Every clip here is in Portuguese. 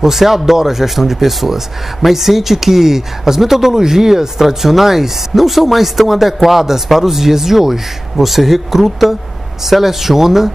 você adora a gestão de pessoas, mas sente que as metodologias tradicionais não são mais tão adequadas para os dias de hoje. Você recruta, seleciona,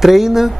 treina,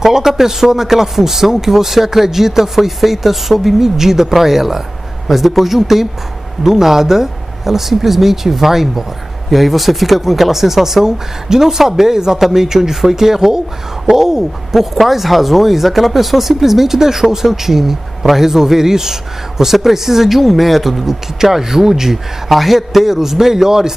coloca a pessoa naquela função que você acredita foi feita sob medida para ela, mas depois de um tempo, do nada, ela simplesmente vai embora. E aí você fica com aquela sensação de não saber exatamente onde foi que errou ou por quais razões aquela pessoa simplesmente deixou o seu time. Para resolver isso, você precisa de um método que te ajude a reter os melhores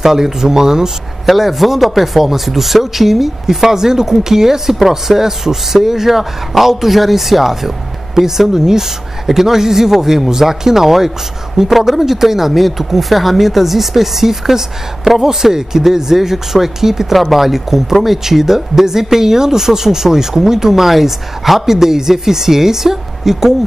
talentos humanos, elevando a performance do seu time e fazendo com que esse processo seja autogerenciável. Pensando nisso, é que nós desenvolvemos aqui na Oicos um programa de treinamento com ferramentas específicas para você que deseja que sua equipe trabalhe comprometida, desempenhando suas funções com muito mais rapidez e eficiência e com um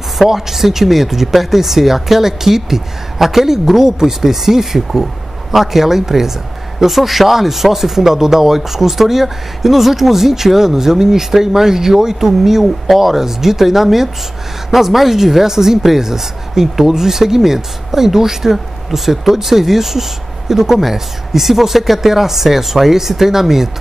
forte sentimento de pertencer àquela equipe, àquele grupo específico, àquela empresa. Eu sou Charles, sócio e fundador da Oicos Consultoria, e nos últimos 20 anos eu ministrei mais de 8 mil horas de treinamentos nas mais diversas empresas, em todos os segmentos, da indústria, do setor de serviços e do comércio. E se você quer ter acesso a esse treinamento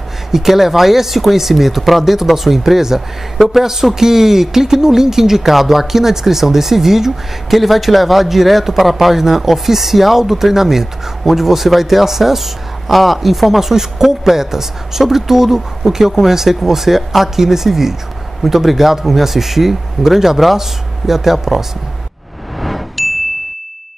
e quer levar esse conhecimento para dentro da sua empresa, eu peço que clique no link indicado aqui na descrição desse vídeo, que ele vai te levar direto para a página oficial do treinamento, onde você vai ter acesso a informações completas sobre tudo o que eu conversei com você aqui nesse vídeo. Muito obrigado por me assistir, um grande abraço e até a próxima.